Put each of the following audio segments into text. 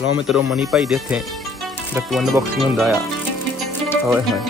ਲਓ ਮਿੱਤਰੋ ਮਨੀ ਭਾਈ ਦੇ ਇੱਥੇ ਗੱਟੂ ਅਨਬਾਕਸਿੰਗ ਹੁੰਦਾ ਆ ਓਏ ਹੋਏ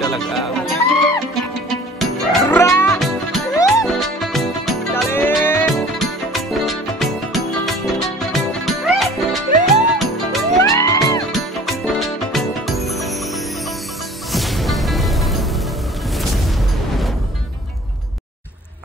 ਚੱਲ ਲੱਗਾ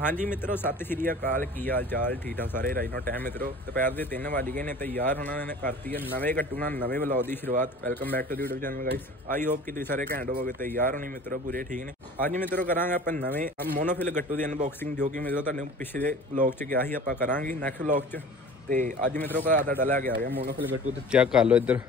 ਹਾਂਜੀ ਮਿੱਤਰੋ, ਸਤਿ ਸ਼੍ਰੀ ਅਕਾਲ। ਕੀ ਹਾਲ ਚਾਲ? ਠੀਕ ਠਾਕ ਸਾਰੇ? ਰਾਈਟ ਟਾਈਮ ਮਿੱਤਰੋ, ਦੁਪਹਿਰ ਦੇ 3 ਵਜ ਗਏ ਨੇ ਤੇ ਯਾਰ ਉਹਨਾਂ ਨੇ, ਕਰਤੀ ਹੈ ਨਵੇਂ ਗੱਟੂ ਨਾਲ ਨਵੇਂ ਵਲੌਗ ਦੀ ਸ਼ੁਰੂਆਤ। Welcome back to YouTube channel guys I hope ਕਿ ਤੁਸੀਂ ਸਾਰੇ ਘੈਂਟ ਹੋਵੋਗੇ ਤੇ ਯਾਰ ਹੋਣੀ ਮਿੱਤਰੋ, ਪੂਰੇ ਠੀਕ ਨੇ। ਅੱਜ ਮਿੱਤਰੋ, ਕਰਾਂਗੇ ਆਪਾਂ ਨਵੇਂ ਮੋਨੋਫਿਲ ਗੱਟੂ ਦੀ ਅਨਬਾਕਸਿੰਗ ਜੋ ਕਿ ਮਿੱਤਰੋ ਤੁਹਾਨੂੰ ਪਿਛਲੇ ਵਲੌਗ 'ਚ ਕਿਹਾ ਸੀ, ਆਪਾਂ ਕਰਾਂਗੇ ਨੈਕਸਟ ਵਲੌਗ 'ਚ। ਤੇ ਅੱਜ ਮਿੱਤਰੋ, ਘਰ ਦਾ ਡਲਾ ਕੇ ਆ ਗਿਆ ਮੋਨੋਫਿਲ ਗੱਟੂ ਤੇ ਚੈੱਕ ਕਰ ਲਓ ਇੱਧਰ।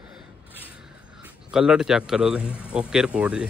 ਕਲਰ ਚੈੱਕ ਕਰੋ ਤੁਸੀਂ। ਓਕੇ ਰਿਪੋਰਟ ਜੇ।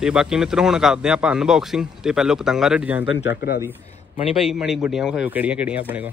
ਤੇ ਬਾਕੀ ਮਿੱਤਰੋ, ਹੁਣ ਕਰਦੇ ਆ ਆਪਾਂ ਅਨਬਾਕਸਿੰਗ ਤੇ ਪਹਿਲਾਂ ਪਤੰਗਾਂ ਦੇ ਡਿਜ਼ਾਈਨ ਤੁਹਾਨੂੰ ਚੈੱਕ ਕਰਾ ਦਈਏ। ਮਣੀ ਭਾਈ, ਮਣੀ ਗੁੱਡੀਆਂ ਵਿਖਾਇਓ, ਕਿਹੜੀਆਂ ਕਿਹੜੀਆਂ ਆਪਣੇ ਕੋਲ?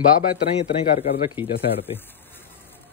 ਬਾਹ ਬਾ ਇਤਨਾ ਹੀ ਇਤਨਾ ਹੀ ਕਰ ਕਰ ਰੱਖੀ ਜਾ ਸਾਈਡ ਤੇ।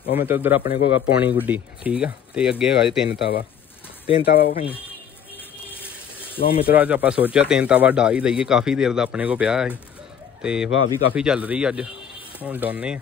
ਉਹ ਮੈਂ ਤਾਂ ਉਧਰ ਆਪਣੇ ਕੋਲ ਹੈਗਾ, ਪੌਣੀ ਗੁੱਡੀ, ਠੀਕ ਆ? ਤੇ ਅੱਗੇ ਹੈਗਾ ਜੀ ਤਿੰਨ ਤਾਵਾ। ਤਿੰਨ ਤਾਵਾ ਵਿਖਾਈ ਲੋ ਮਿੱਤਰੋ, ਅੱਜ ਆਪਾਂ ਸੋਚਿਆ ਤਿੰਨ ਤਾਵਾ ਡਾ ਹੀ ਲਈਏ, ਕਾਫੀ ਦੇਰ ਦਾ ਆਪਣੇ ਕੋਲ ਪਿਆ ਹੈ। ਤੇ ਹਵਾ ਵੀ ਕਾਫੀ ਚੱਲ ਰਹੀ ਅੱਜ। ਹੁਣ ਡਾਉਨੇ ਆ।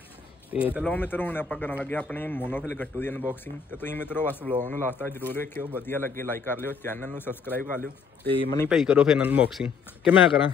ਤੇ ਚਲੋ ਮਿੱਤਰੋ ਹੁਣ ਆਪਾਂ ਕਰਨ ਲੱਗੇ ਆਪਣੇ ਮੋਨੋਫਿਲ ਗੱਟੂ ਦੀ ਅਨਬਾਕਸਿੰਗ ਤੇ ਤੁਸੀਂ ਮਿੱਤਰੋ ਬਸ ਵਲੌਗ ਨੂੰ ਲਾਸਟ ਤੱਕ ਜਰੂਰ ਵੇਖਿਓ। ਵਧੀਆ ਲੱਗੇ ਲਾਈਕ ਕਰ ਲਿਓ ਚੈਨਲ ਨੂੰ ਸਬਸਕ੍ਰਾਈਬ ਕਰ ਲਿਓ। ਤੇ ਮਨੀ ਭਾਈ ਕਰੋ ਫਿਰ ਅਨਬਾਕਸਿੰਗ ਕਿ ਮੈਂ ਕਰਾਂ?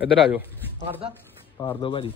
ਇੱਧਰ ਆ ਜਾਓ। ਕਰਦਾ ਪਾਰ ਦੋ ਭਾਜੀ।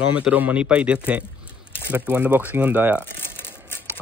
ਲਓ ਮਿੱਤਰੋ ਮਨੀ ਭਾਈ ਦੇ ਇੱਥੇ ਗੱਟੂ ਅਨਬਾਕਸਿੰਗ ਹੁੰਦਾ ਆ।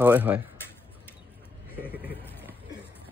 ਓਏ ਹੋਏ।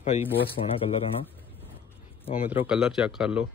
ਭਾਈ ਬਹੁਤ ਸੋਹਣਾ ਕਲਰ ਹੈ ਨਾ। ਉਹ ਮਿੱਤਰੋ ਕਲਰ ਚੈੱਕ ਕਰ ਲਓ।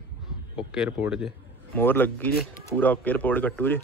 ਓਕੇ ਰਿਪੋਰਟ ਜੇ। ਮੋਰ ਲੱਗੀ ਜੇ ਪੂਰਾ ਓਕੇ ਰਿਪੋਰਟ ਗੱਟੂ ਜੇ।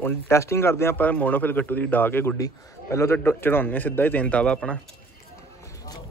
ਹੁਣ ਟੈਸਟਿੰਗ ਕਰਦੇ ਆਪਾਂ ਮੋਨੋਫਿਲ ਗੱਟੂ ਦੀ ਡਾ ਕੇ ਗੁੱਡੀ। ਪਹਿਲਾਂ ਤਾਂ ਚੜਾਉਣੇ ਸਿੱਧਾ ਹੀ ਤਿੰਨ ਤਾਵਾ ਆਪਣਾ।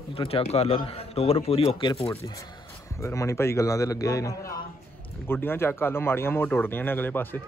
ਇਧਰ ਚੈੱਕ ਕਰ ਲਓ ਟੋਰ ਪੂਰੀ ਓਕੇ ਰਿਪੋਰਟ ਜੀ ਫਿਰ ਮਣੀ ਭਾਈ ਗੱਲਾਂ ਤੇ ਲੱਗੇ ਹੋਏ ਨੇ ਗੁੱਡੀਆਂ ਚੈੱਕ ਕਰ ਲਓ ਮਾੜੀਆਂ ਮੋਟ ਟੁੱਟਦੀਆਂ ਨੇ ਅਗਲੇ ਪਾਸੇ।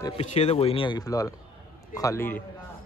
ਤੇ ਪਿੱਛੇ ਤੇ ਕੋਈ ਨਹੀਂ ਹੈਗੀ ਫਿਲਹਾਲ ਖਾਲੀ ਜੇ।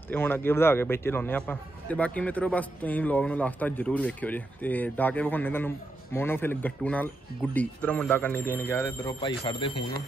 ਤੇ ਹੁਣ ਅੱਗੇ ਵਧਾ ਕੇ ਵਿੱਚ ਲਾਉਨੇ ਆਪਾਂ। ਤੇ ਬਾਕੀ ਮਿੱਤਰੋ ਬਸ ਤੁਸੀਂ ਵਲੌਗ ਨੂੰ ਲਾਸਟ ਤੱਕ ਜ਼ਰੂਰ ਵੇਖਿਓ ਜੇ। ਤੇ ਡਾ ਕੇ ਵਿਖਾਉਣੇ ਤੁਹਾਨੂੰ ਮੋਨੋਫਿਲ ਗੱਟੂ ਨਾਲ ਗੁੱਡੀ। ਇਧਰੋਂ ਮੁੰਡਾ ਕੰਨੀ ਦੇਣ ਗਿਆ ਤੇ ਇਧਰੋਂ ਭਾਈ ਫੜਦੇ ਫੋਨ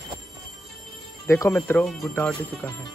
देखो मित्रों गुड्डा उड़ चुका है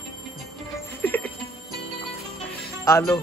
आलो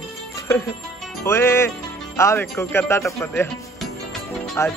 ओए आ देखो करता टप्पा दिया आज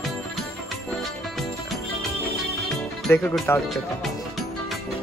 देखो गुड्डा उड़ चुका है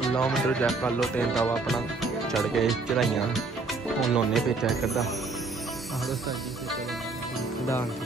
ਲਓ ਮਿੱਤਰੋ ਚੈੱਕ ਕਰ ਲਓ ਤਿੰਨ ਤਾਵਾ ਆਪਣਾ ਚੜ ਕੇ ਚੜਾਈਆਂ ਹੁਣ ਲਾਉਨੇ ਪੇਚਾ ਇੱਕ ਅੱਧਾ ਆਹ ਦੱਸਾਂ ਜੀ ਤੇ ਚਲੋ ਡਾਂਸ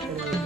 ठीक है हो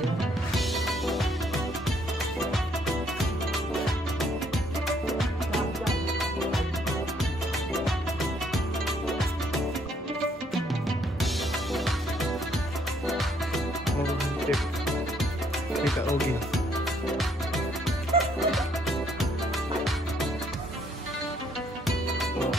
गया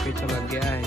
पीछे लग गया है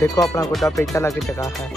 देखो अपना गुड्डा पेचा लग चुका है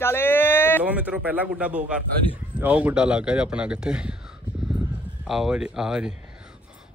चले ਲੋ ਮਿੱਤਰੋ ਪਹਿਲਾ ਗੁੱਡਾ ਬੋ ਕਰਤਾ ਜੀ ਆਓ ਗੁੱਡਾ ਲੱਗ ਗਿਆ ਜੀ ਆਪਣਾ ਕਿੱਥੇ ਆਓ ਜੀ ਆ ਜੀ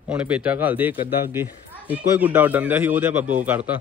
ਹੁਣ ਪੇਚਾ ਘਲਦੇ ਇੱਕ ਅੱਧਾ ਅੱਗੇ। ਇੱਕੋ ਹੀ ਗੁੱਡਾ ਉੱਡਣ ਦਿਆ ਸੀ ਉਹਦੇ ਆਪਾਂ ਬੋ ਕਰਤਾ।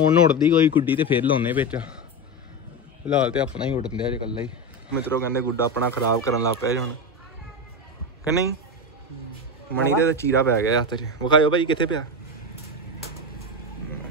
ਹੁਣ ਉੜਦੀ ਕੋਈ ਗੁੱਡੀ ਤੇ ਫੇਰ ਲਾਉਨੇ ਪੇਚਾ ਫਿਲਹਾਲ ਤੇ ਆਪਣਾ ਹੀ ਉੱਡਣ ਦਿਆ ਜੇ ਕੱਲਾ ਹੀ। ਮਿੱਤਰੋ ਕਹਿੰਦੇ ਗੁੱਡਾ ਆਪਣਾ ਖਰਾਬ ਕਰਨ ਲੱਗ ਪਿਆ ਜੀ ਹੁਣ। ਕਿ ਨਹੀਂ? ਮਣੀ ਦੇ ਤਾਂ ਚੀਰਾ ਪੈ ਗਿਆ ਹੱਥ 'ਚ। ਵਿਖਾਇਓ ਭਾਈ ਕਿੱਥੇ ਪਿਆ?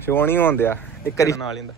ਸ਼ੋਅ ਨਹੀਂ ਹੁੰਦਿਆ ਇੱਕ ਵਾਰੀ ਨਾਲ ਹੀ ਹੁੰਦਾ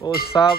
ਉਹ ਸਾਹ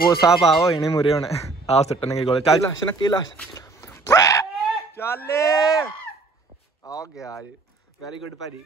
ਉਹ ਸਾਹ ਪਾ ਹੋਏ ਨੇ ਮੁਰੇ ਹੁਣ। ਆਪ ਸੁੱਟਣਗੇ ਗੋਲ। ਚੱਲ। ਲਾਸ਼ ਨਾ ਲਾਸ਼? ਚੱਲੇ ਆ ਗਿਆ ਜੀ ਵੈਰੀ ਗੁੱਡ ਭਾਜੀ।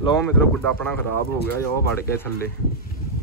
ਲੋ ਮਿੱਤਰੋ, ਗੁੱਡਾ ਆਪਣਾ ਖਰਾਬ ਹੋ ਗਿਆ, ਉਹ ਵੜ ਗਿਆ ਥੱਲੇ।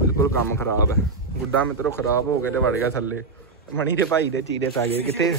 ਬਿਲਕੁਲ ਕੰਮ ਖਰਾਬ ਹੈ। ਗੁੱਡਾ ਮਿੱਤਰੋ, ਖਰਾਬ ਹੋ ਗਿਆ ਤੇ ਵੜ ਗਿਆ ਥੱਲੇ। ਮਣੀ ਦੇ ਭਾਈ ਦੇ ਚੀੜੇ ਪੈ ਗਏ ਕਿੱਥੇ?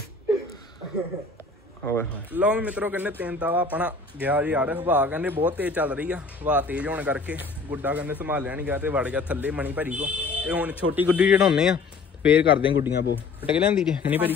ਓਏ ਹੋਏ। ਲੋ ਮਿੱਤਰੋ ਕਹਿੰਦੇ ਤਿੰਨ ਤਾਵਾ ਆਪਣਾ ਗਿਆ ਜੀ ਯਾਰ ਹਵਾ ਕਹਿੰਦੇ ਬਹੁਤ ਤੇਜ਼ ਚੱਲ ਰਹੀ ਆ ਹਵਾ ਤੇਜ਼ ਹੋਣ ਕਰਕੇ ਗੁੱਡਾ ਕਹਿੰਦੇ ਸੰਭਾਲਿਆ ਨਹੀਂ ਗਿਆ ਤੇ ਵੜ ਗਿਆ ਥੱਲੇ ਮਣੀ ਭਾਜੀ ਕੋ। ਤੇ ਹੁਣ ਛੋਟੀ ਗੁੱਡੀ ਚੜਾਉਨੇ ਆ ਫੇਰ ਕਰਦੇ ਆ ਗੁੱਡੀਆਂ ਬੋ। ਫਟ ਕੇ ਲੈਂਦੀ ਜੇ ਮਣੀ ਭਾਜੀ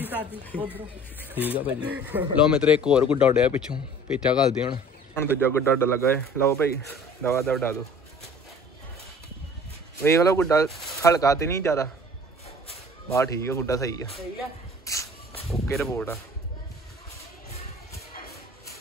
ਠੀਕ ਆ ਭਾਜੀ। ਲਓ ਮਿੱਤਰੋ ਇੱਕ ਹੋਰ ਗੁੱਡਾ ਉੱਡਿਆ ਪਿੱਛੋਂ ਪੇਚਾ ਘਲਦੇ ਹੁਣ। ਹੁਣ ਦੂਜਾ ਗੁੱਡਾ ਉੱਡ ਲੱਗਾ ਏ। ਲਓ ਭਾਈ ਦਵਾ ਦਾ ਉਡਾ ਦੋ। ਵੇਖ ਲਓ ਗੁੱਡਾ ਹਲਕਾ ਤੇ ਨਹੀਂ ਜ਼ਿਆਦਾ। ਬਾਹ ਠੀਕ ਆ ਗੁੱਡਾ ਸਹੀ ਆ। ਓਕੇ ਰਿਪੋਰਟ ਆ।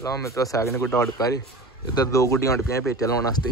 ਲਓ ਮਿੱਤਰੋ ਸੈਕਿੰਡ ਗੁੱਡਾ ਉੱਡ ਪਿਆ ਜੀ ਇੱਧਰ ਦੋ ਗੁੱਡੀਆਂ ਉੱਡ ਪਈਆਂ ਪੇਚਾ ਲਾਉਣ ਵਾਸਤੇ।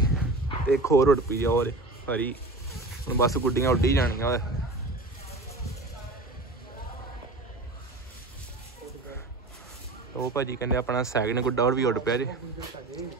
ਤੇ ਇੱਕ ਹੋਰ ਉੱਡ ਪਈ ਆ, ਹੋਰ ਹਰੀ। ਹੁਣ ਬਸ ਗੁੱਡੀਆਂ ਉੱਡੀ ਜਾਣੀਆਂ ਓਏ। ਉਹ ਭਾਜੀ ਕਹਿੰਦੇ ਆਪਣਾ ਸੈਕਿੰਡ ਗੁੱਡਾ ਹੋਰ ਵੀ ਉੱਡ ਪਿਆ ਜੇ।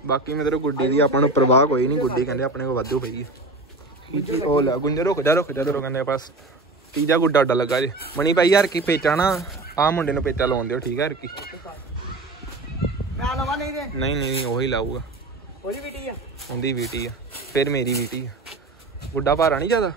ਬਾਕੀ ਮੇਰੇ ਗੁੱਡੀ ਦੀ ਆਪਾਂ ਨੂੰ ਪ੍ਰਵਾਹ ਕੋਈ ਨਹੀਂ ਗੁੱਡੀ ਕਹਿੰਦੇ ਆਪਣੇ ਕੋਲ ਵਾਧੂ ਪਈ ਹੈ ਠੀਕ ਉਹ ਲੈ, ਗੁੰਜੇ ਰੁਕ ਜਾ ਰੁਕ ਜਾ, ਰੁਕ ਕਹਿੰਦੇ ਬਸ ਤੀਜਾ ਗੁੱਡਾ ਉੱਡਾ ਲੱਗਾ ਜੇ। ਮਣੀ ਭਾਈ ਯਾਰ ਕੀ ਪੇਚਾ ਨਾ, ਆਹ ਮੁੰਡੇ ਨੂੰ ਪੇਚਾ ਲਾਉਣ ਦਿਓ, ਠੀਕ ਹੈ ਯਾਰ ਕੀ। ਮੈਂ ਲਵਾ ਨਹੀਂ ਦੇ ਨਹੀਂ ਨਹੀਂ ਉਹੀ ਲਾਊਗਾ। ਉਹਦੀ ਵੀਡੀ ਆ। ਉਹਦੀ ਵੀਟੀ ਆ। ਫਿਰ ਮੇਰੀ ਵੀਟੀ ਆ। ਗੁੱਡਾ ਭਾਰਾ ਨਹੀਂ ਜ਼ਿਆਦਾ?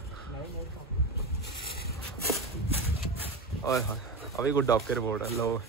ਓਏ ਹੋਏ ਆ ਵੀ ਗੁੱਡਾ ਓਕੇ ਰਿਪੋਰਟ ਆ ਲਓ।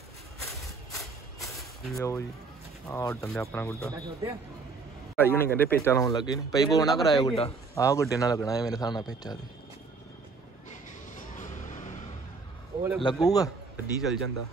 ਲਓ ਜੀ ਉੱਡਣ ਦੇ ਆਪਣਾ ਗੁੱਡਾ। ਭਾਈ ਹੁਣੀ ਕਹਿੰਦੇ ਪੇਚਾ ਲਾਉਣ ਲੱਗੇ ਨੇ। ਪਈ ਬੋ ਨਾ ਕਰਾਇਆ ਗੁੱਡਾ। ਆਹ ਗੁੱਡੇ ਨਾਲ ਲੱਗਣਾ ਹੈ ਮੇਰੇ ਹਿਸਾਬ ਨਾਲ ਪੇਚਾ ਲੈ ਲੱਗੂਗਾ? ਗੱਡੀ ਚੱਲ ਜਾਂਦਾ।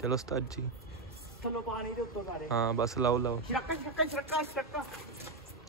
ਚਲੋ ਉਸਤਾਦ ਜੀ। ਥੱਲੋਂ ਪਾਣੀ ਦੇ ਉੱਤੋਂ ਸਾਰੇ। ਹਾਂ ਬਸ ਲਾਓ ਲਾਓ। ਸ਼ਰਕਾ ਸ਼ਰਕਾ ਸ਼ਰਕਾ ਸ਼ਰਕਾ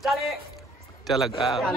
ਚਲੇ ਚੱਲ ਲੱਗਾ।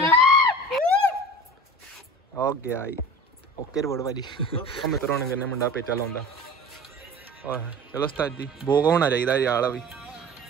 ਹੋ ਗਿਆ ਈ। ਓਕੇ ਰਿਪੋਰਟ ਭਾਜੀ। ਉਹ ਮਿੱਤਰੋਂ ਨੇ ਕਹਿੰਦੇ ਮੁੰਡਾ ਪੇਚਾ ਲਾਉਂਦਾ। ਓਏ ਚਲੋ ਉਸਤਾਦ ਜੀ ਬੋਗ ਹੋਣਾ ਚਾਹੀਦਾ ਯਾਰ ਵੀ।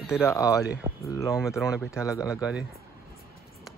ਤੇਰਾ ਆ ਜੇ। ਲਓ ਮਿੱਤਰੋਂ ਨੇ ਪੇਚਾ ਲੱਗਣ ਲੱਗਾ ਜੇ।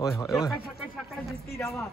ਓਏ ਹੋਏ ਓਏ। ਸ਼ਰਕਾ ਸ਼ਰਕਾ ਜਿੱਤੀ ਜਾਵਾ।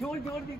ਜੋਰ ਜੋਰ ਦੀ।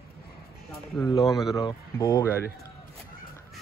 ਲੋ ਮਿੱਤਰੋ ਬੋ ਹੋ ਗਿਆ ਜੀ।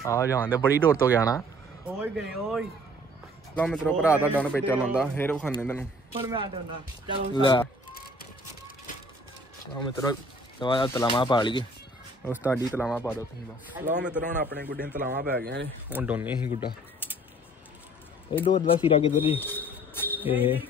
ਆ ਜਾਂਦੇ ਬੜੀ ਦੂਰ ਤੋਂ ਗਿਆ ਨਾ। ਓਏ ਗਏ ਓਏ। ਲੋ ਮਿੱਤਰੋ ਭਰਾ ਤੁਹਾਡਾ ਨੂੰ ਪੇਚਾ ਲਾਉਂਦਾ ਫੇਰ ਵਿਖਾਣੇ ਤੈਨੂੰ। ਹੁਣ ਮੈਂ ਆਟੋਣਾ ਚਲੋ ਲੈ। ਲੋ ਮਿੱਤਰੋ ਦਵਾ ਤਲਾਵਾ ਪਾ ਲਈਏ। ਉਸ ਤੁਹਾਡੀ ਤਲਾਵਾ ਪਾ ਦੋ ਤੁਸੀਂ ਬਸ। ਲੋ ਮਿੱਤਰੋ ਹੁਣ ਆਪਣੇ ਗੁੱਡੇ ਨੂੰ ਤਲਾਵਾ ਪੈ ਗਈਆਂ ਜੀ ਹੁਣ ਡੋਨੇ ਹੀ ਗੁੱਡਾ। ਇਹ ਡੋਰ ਦਾ ਸਿਰਾ ਕਿੱਧਰ ਜੀ? ਇਹ।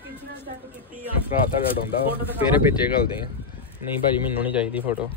ਕੀਤੀ ਆ ਭਰਾ ਤੁਹਾਡਾ ਡੋਂਦਾ। ਫੇਰ ਪੇਚੇ ਘਲਦੇ ਆ। ਨਹੀਂ ਭਾਜੀ ਮੈਨੂੰ ਨਹੀਂ ਚਾਹੀਦੀ ਫੋਟੋ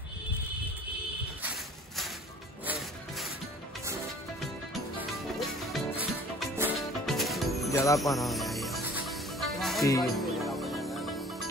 ਜ਼ਿਆਦਾ ਪਾਣਾ ਹੁੰਦਾ ਯਾਰ ਠੀਕ। ਹੈ।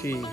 ਠੀਕ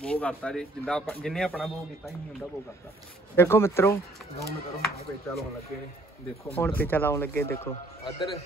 ਬੋ ਕਰਤਾ ਜੀ ਜਿੰਦਾ ਜਿੰਨੇ ਆਪਣਾ ਬੋ ਕੀਤਾ ਸੀ ਹੁੰਦਾ ਬੋ ਕਰਤਾ। ਦੇਖੋ ਮਿੱਤਰੋ। ਲਓ ਮਿੱਤਰੋ। ਹੁਣ ਪੇਚਾ ਲਾਉਣ ਲੱਗੇ ਨੇ ਦੇਖੋ। ਹੁਣ ਪਿੱਛਾ ਲਾਉਣ ਲੱਗੇ ਦੇਖੋ ਅਦਰ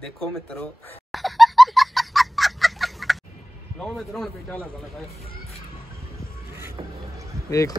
ਦੇਖੋ ਮਿੱਤਰੋ। ਲਓ ਮਿੱਤਰੋ ਹੁਣ ਪੇਚਾ ਲੱਗਾ ਹੈ। ਵੇਖ।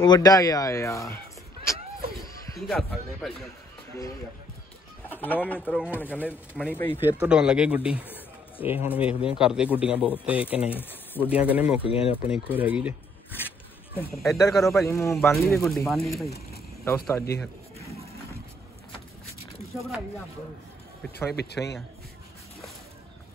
ਉਹ ਵੱਡਾ ਗਿਆ ਯਾਰ ਕੀ ਕਰ ਸਕਦੇ ਭਾਈ ਲਓ ਮਿੱਤਰੋ ਹੁਣ ਕਹਿੰਦੇ ਮਣੀ ਭਾਈ ਫਿਰ ਤੋਂ ਡਾਉਣ ਲੱਗੇ ਗੁੱਡੀ। ਇਹ ਹੁਣ ਵੇਖਦੇ ਆ ਕਰਦੇ ਗੁੱਡੀਆਂ ਬਹੁਤ ਤੇ ਕਿ ਨਹੀਂ। ਗੁੱਡੀਆਂ ਕਹਿੰਦੇ ਮੁੱਕ ਗਈਆਂ ਨੇ ਆਪਣੀ ਇੱਕੋ ਰਹਿ ਗਈ ਜੇ। ਇੱਧਰ ਕਰੋ ਭਾਜੀ ਮੂੰਹ ਬੰਨ ਲਈ ਦੀ ਗੁੱਡੀ। ਬੰਨ ਲਈ ਭਾਈ। ਲਓ ਉਸਤਾਦ ਜੀ ਫਿਰ ਪਿੱਛਾ ਬਣਾਈ ਜਾਂਦੇ ਪਿੱਛੋਂ ਹੀ ਪਿੱਛੋਂ ਹੀ ਆ।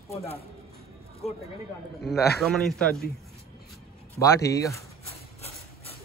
ਉਹਦਾ ਘੁੱਟ ਕੇ ਨਹੀਂ ਕੰਡ ਲੈ। ਰਮਣੀ ਉਸਤਾਦ ਜੀ। ਬਾ ਠੀਕ ਆ।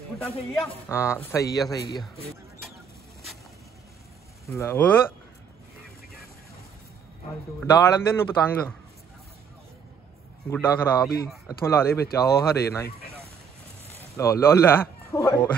ਬੁੱਟਾ ਸਹੀ ਆ? ਹਾਂ ਸਹੀ ਆ ਸਹੀ ਆ। ਲਓ ਡਾਲ ਲੈਂਦੇ ਨੂੰ ਪਤੰਗ। ਗੁੱਡਾ ਖਰਾਬ ਹੀ। ਇੱਥੋਂ ਲਾ ਦੇ ਵਿੱਚ ਆਓ ਹਰੇ ਨਾ ਹੀ। ਲਓ ਲਓ ਲੈ। ਉਹ,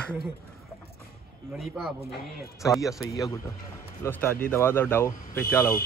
ਲੜੀ ਭਾ ਬੋਲੀ ਸਹੀ ਆ ਸਹੀ ਆ ਗੁੱਡਾ। ਲੋ ਉਸਤਾਦ ਜੀ ਦਵਾ ਦਾ ਡਾਓ ਪੇਚਾ ਲਾਓ।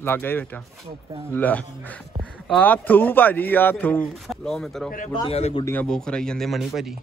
ਲੱਗ ਗਏ ਬੇਟਾ ਲੈ। ਆ ਥੂ ਭਾਜੀ ਆ ਥੂ ਲਓ ਮਿੱਤਰੋ ਗੁੱਡੀਆਂ ਤੇ ਗੁੱਡੀਆਂ ਬੋ ਕਰਾਈ ਜਾਂਦੇ ਮਣੀ ਭਾਜੀ।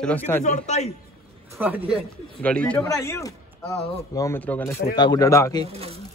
ਚਲੋ ਉਸਤਾਦ ਜੀ ਸੁੱਟਤਾ ਹੀ ਹਾਂਜੀ ਗਲੀ ਵੀਡੀਓ ਬਣਾਈ ਆਹੋ। ਲਓ ਮਿੱਤਰੋ ਕਹਿੰਦੇ ਛੋਟਾ ਗੁੱਡਾ ਢਾ ਕੇ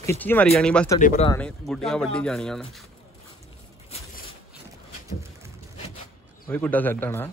ਖਿੱਚੀ ਮਾਰੀ ਜਾਣੀ ਬਸ ਤੁਹਾਡੇ ਭਰਾ ਨੇ ਗੁੱਡੀਆਂ ਵੱਡੀ ਜਾਣੀਆਂ ਨੇ। ਉਹੀ ਗੁੱਡਾ ਸੈੱਟ ਆਣਾ।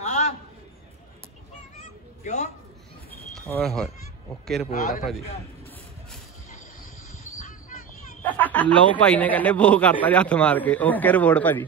ਹਾਂ। ਕਿਉਂ? ਓਏ ਹੋਏ ਓਕੇ ਰਿਪੋਰਟ ਆ ਭਾਜੀ। ਲਓ ਭਾਈ ਨੇ ਕਹਿੰਦੇ ਬੋ ਕਰਤਾ ਹੱਥ ਮਾਰ ਕੇ। ਓਕੇ ਰਿਪੋਰਟ ਭਾਜੀ।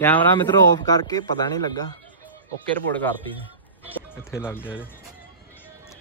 ਕੈਮਰਾ ਮਿੱਤਰੋ ਆਫ ਕਰਕੇ ਪਤਾ ਨਹੀਂ ਲੱਗਾ। ਓਕੇ ਰਿਪੋਰਟ ਕਰਤੀ ਇੱਥੇ ਲੱਗ ਗਿਆ ਜੀ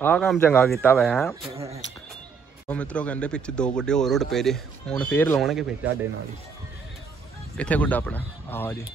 ਆਹ ਕੰਮ ਚੰਗਾ ਕੀਤਾ ਵੈ ਹੈਂ। ਉਹ ਮਿੱਤਰੋ ਕਹਿੰਦੇ ਪਿੱਛੇ ਦੋ ਗੁੱਡੇ ਹੋਰ ਉੱਡ ਪਏ ਜੇ ਹੁਣ ਫੇਰ ਲਾਉਣਗੇ ਵਿੱਚ ਸਾਡੇ ਨਾਲ ਹੀ। ਕਿੱਥੇ ਗੁੱਡਾ ਆਪਣਾ? ਆ ਜੇ।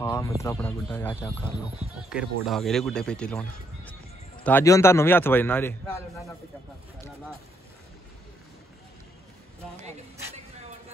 ਹਾਂ ਮਿੱਤਰ ਆਪਣਾ ਗੁੱਡਾ ਆ ਚੈੱਕ ਕਰ ਲਓ। ਓਕੇ ਰਿਪੋਰਟ ਆ ਗਏ ਜੇ ਗੁੱਡੇ ਪੇਚੇ ਲਾਉਣ। ਤਾਂ ਅੱਜ ਹੁਣ ਤੁਹਾਨੂੰ ਵੀ ਹੱਥ ਵੱਜਣਾ ਜੇ। ਪਿੱਛਾ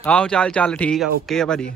ਆਹੋ ਚੱਲ ਚੱਲ ਠੀਕ ਆ ਓਕੇ ਆ ਭਾਜੀ।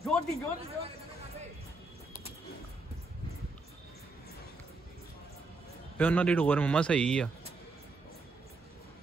ਛੱਕਾ ਛੱਕਾ ਜੋਰ ਫੇ ਉਹਨਾਂ ਦੀ ਡੋਰ ਮੰਮਾ ਸਹੀ ਆ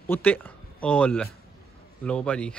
ਉੱਤੇ ਓਲ ਲੈ ਲੋ ਭਾਜੀ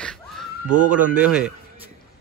ਬੋ ਕਰਾਉਂਦੇ ਹੋਏ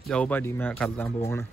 ਜਾਓ ਭਾਜੀ ਮੈਂ ਕਰਦਾ ਬੋਣ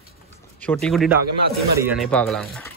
ਛੋਟੀ ਗੁੱਡੀ ਡਾ ਕੇ ਮੈਂ ਹੱਥੀ ਮਰੀ ਜਾਣੇ ਪਾਗਲਾਂ ਨੂੰ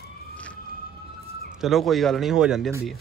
ਚਲੋ ਕੋਈ ਗੱਲ ਨਹੀਂ ਹੋ ਜਾਂਦੀ ਹੁੰਦੀ ਹੈ।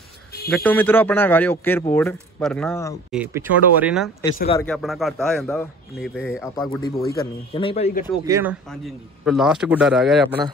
ਗੱਟੋ ਮਿੱਤਰੋ ਆਪਣਾ ਹੈਗਾ ਜੀ ਓਕੇ ਰਿਪੋਰਟ ਪਰ ਨਾ ਇਹ ਪਿੱਛੋਂ ਡੋਰੇ ਨਾ ਇਸ ਕਰਕੇ ਆਪਣਾ ਘਾਟਾ ਆ ਜਾਂਦਾ। ਨਹੀਂ ਤੇ ਆਪਾਂ ਗੁੱਡੀ ਬੋ ਹੀ ਕਰਨੀ ਹੈ। ਕਿ ਨਹੀਂ ਭਾਜੀ ਗੱਟੋ ਓਕੇ ਹੈ ਨਾ ਹਾਂਜੀ ਹਾਂਜੀ। ਤੇ ਲਾਸਟ ਗੁੱਡਾ ਰਹਿ ਗਿਆ ਆਪਣਾ।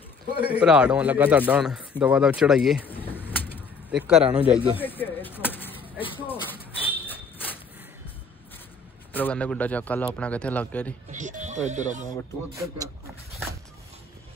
ਭਰਾ ਡਾਉਣ ਲੱਗਾ ਤੁਹਾਡਾ ਹੁਣ ਦਵਾ ਦਵ ਚੜਾਈਏ ਤੇ ਘਰਾਂ ਨੂੰ ਜਾਈਏ। ਇੱਥੋਂ ਤਰੋ ਕਹਿੰਦੇ ਗੁੱਡਾ ਚੱਕ ਕਰ ਲਓ ਆਪਣਾ ਕਿੱਥੇ ਲੱਗ ਗਿਆ ਜੀ। ਇੱਧਰ ਆਪਣਾ ਗੱਟੂ।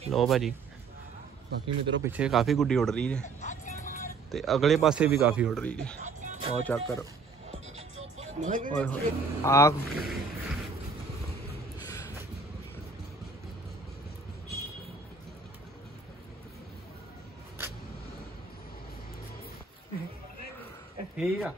ਲੋ ਭਾਜੀ। ਬਾਕੀ ਮਿੱਤਰੋ ਪਿੱਛੇ ਕਾਫੀ ਗੁੱਡੀ ਉੱਡ ਰਹੀ ਹੈ ਤੇ ਅਗਲੇ ਪਾਸੇ ਵੀ ਕਾਫੀ ਉੱਡ ਰਹੀ ਹੈ ਆਹ ਚੈੱਕ ਕਰੋ ਓਏ ਹੋਏ ਆ ਠੀਕ ਆ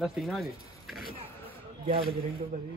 ਲੱਸੀ ਨਾ ਜੀ ਗਿਆ ਬਜਰਿੰਗ ਤੋਂ ਕਦੀ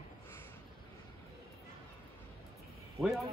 ਓਏ ਆ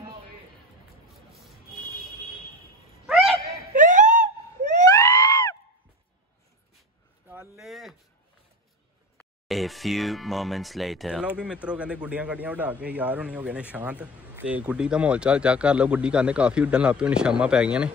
A few moments later. ਲਓ ਵੀ ਮਿੱਤਰੋ ਕਹਿੰਦੇ ਗੁੱਡੀਆਂ ਗੱਡੀਆਂ ਉਡਾ ਕੇ ਯਾਰ ਹੁਣੀ ਹੋ ਗਏ ਨੇ ਸ਼ਾਂਤ। ਤੇ ਗੁੱਡੀ ਦਾ ਮਾਹੌਲ ਚਾਲ ਚੈੱਕ ਕਰ ਲਓ। ਗੁੱਡੀ ਕਹਿੰਦੇ ਕਾਫੀ ਉੱਡਣ ਲੱਗ ਪਈ ਹੁਣ ਸ਼ਾਮਾਂ ਪੈ ਗਈਆਂ ਨੇ।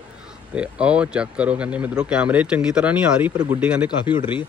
ਤੇ ਆਹ ਚੈੱਕ ਕਰੋ ਕਹਿੰਦੇ ਮਿੱਤਰੋ ਕੈਮਰੇ ਚੰਗੀ ਤਰ੍ਹਾਂ ਨਹੀਂ ਆ ਰਹੀ ਪਰ ਗੁੱਡੀ ਕਹਿੰਦੇ ਕਾਫੀ ਉੱਡ ਰਹੀ ਹੈ।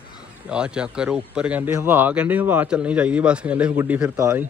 ਆਹ ਚੈੱਕ ਕਰੋ ਉੱਪਰ ਕਹਿੰਦੇ ਹਵਾ ਕਹਿੰਦੇ ਹਵਾ ਚੱਲਣੀ ਚਾਹੀਦੀ ਬਸ ਕਹਿੰਦੇ ਗੁੱਡੀ ਫਿਰ ਤਾਂ ਹੀ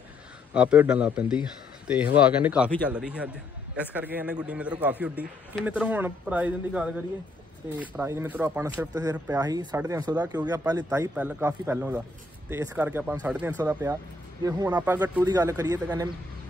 ਆਪੇ ਉੱਡਣ ਲੱਗ ਪੈਂਦੀ ਤੇ ਹਵਾ ਕਹਿੰਦੇ ਕਾਫੀ ਚੱਲ ਰਹੀ ਹੈ ਅੱਜ। ਇਸ ਕਰਕੇ ਕਹਿੰਦੇ ਗੁੱਡੀ ਮਿੱਤਰੋ ਕਾਫੀ ਉੱਡੀ। ਕਿ ਮਿੱਤਰੋ ਹੁਣ ਪ੍ਰਾਈਜ਼ ਦੀ ਗੱਲ ਕਰੀਏ ਤੇ ਪ੍ਰਾਈਜ਼ ਮਿੱਤਰੋ, ਆਪਾਂ ਨੂੰ ਸਿਰਫ ਤੇ ਸਿਰਫ ਪਿਆ ਹੀ 350 ਦਾ, ਕਿਉਂਕਿ ਆਪਾਂ ਲਿੱਤਾ ਹੀ ਪਹਿਲਾਂ, ਕਾਫੀ ਪਹਿਲਾਂ ਦਾ। ਤੇ ਇਸ ਕਰਕੇ ਆਪਾਂ ਨੂੰ 350 ਦਾ ਪਿਆ। ਜੇ ਹੁਣ ਆਪਾਂ ਗੱਟੂ ਦੀ ਗੱਲ ਕਰੀਏ, ਤਾਂ ਕਹਿੰਦੇ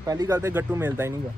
ਪਹਿਲੀ ਗੱਲ ਤੇ ਗੱਟੂ ਮਿਲਦਾ ਹੀ ਨਹੀਂਗਾ।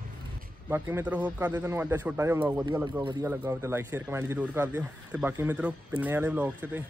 ਬਾਕੀ ਮਿੱਤਰੋ ਹੋਪ ਕਰਦੇ ਤੁਹਾਨੂੰ ਅੱਜ ਦਾ ਛੋਟਾ ਜਿਹਾ ਵਲੌਗ ਵਧੀਆ ਲੱਗਾ ਵਧੀਆ ਲੱਗਾ ਹੋਵੇ ਤੇ ਲਾਈਕ ਸ਼ੇਅਰ ਕਮੈਂਟ ਜ਼ਰੂਰ ਕਰ ਦਿਓ। ਤੇ ਬਾਕੀ ਮਿੱਤਰੋ, ਪਿੰਨੇ ਵਾਲੇ ਵਲੌਗ 'ਚ ਤੇ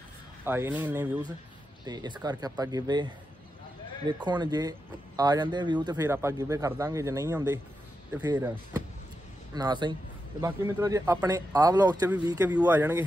ਆਏ ਨਹੀਂ ਇੰਨੇ ਵਿਊਜ਼ ਤੇ ਇਸ ਕਰਕੇ ਆਪਾਂ ਗਿਵੇ ਵੇਖੋ ਹੁਣ ਜੇ ਆ ਜਾਂਦੇ ਵਿਊ ਤੇ ਫਿਰ ਆਪਾਂ ਗਿਵੇ ਕਰ ਦਾਂਗੇ, ਜੇ ਨਹੀਂ ਆਉਂਦੇ ਤੇ ਫਿਰ ਨਾ ਸਹੀ। ਤੇ ਬਾਕੀ ਮਿੱਤਰੋ ਜੇ, ਆਪਣੇ ਆਹ ਵਲੌਗ 'ਚ ਵੀ 20 ਕੇ ਵਿਊ ਆ ਜਾਣਗੇ।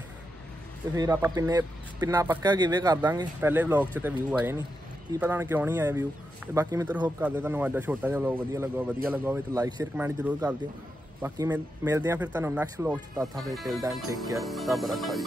ਤੇ ਫਿਰ ਆਪਾਂ ਪਿੰਨੇ ਪਿੰਨਾ ਪੱਕਾ ਗਿਵੇ ਕਰ ਦਾਂਗੇ। ਪਹਿਲੇ ਵਲੌਗ 'ਚ ਤੇ ਵਿਊ ਆਏ ਨਹੀਂ ਕੀ ਪਤਾ ਹੁਣ ਕਿਉਂ ਨਹੀਂ ਆਏ ਵਿਊ ਤੇ ਬਾਕੀ ਮਿੱਤਰ ਹੋਪ ਕਰਦੇ ਤੁਹਾਨੂੰ ਅੱਜ ਦਾ ਛੋਟਾ ਜਿਹਾ ਵਲੌਗ ਵਧੀਆ ਲੱਗਾ ਵਧੀਆ ਲੱਗਾ ਹੋਵੇ ਤਾਂ ਲਾਈਕ ਸ਼ੇਅਰ ਕਮੈਂਟ ਜ਼ਰੂਰ ਕਰ ਦਿਓ। ਬਾਕੀ ਮਿਲ- ਮਿਲਦੇ ਆ ਫਿਰ ਤੁਹਾਨੂੰ ਨੈਕਸਟ ਵਲੌਗ 'ਚ। ਤਾਥਾ ਫਿਰ ਟਿਲ ਦੈਨ ਟੇਕ ਕੇਅਰ ਰੱਬ ਰੱਖਾ ਜੀ।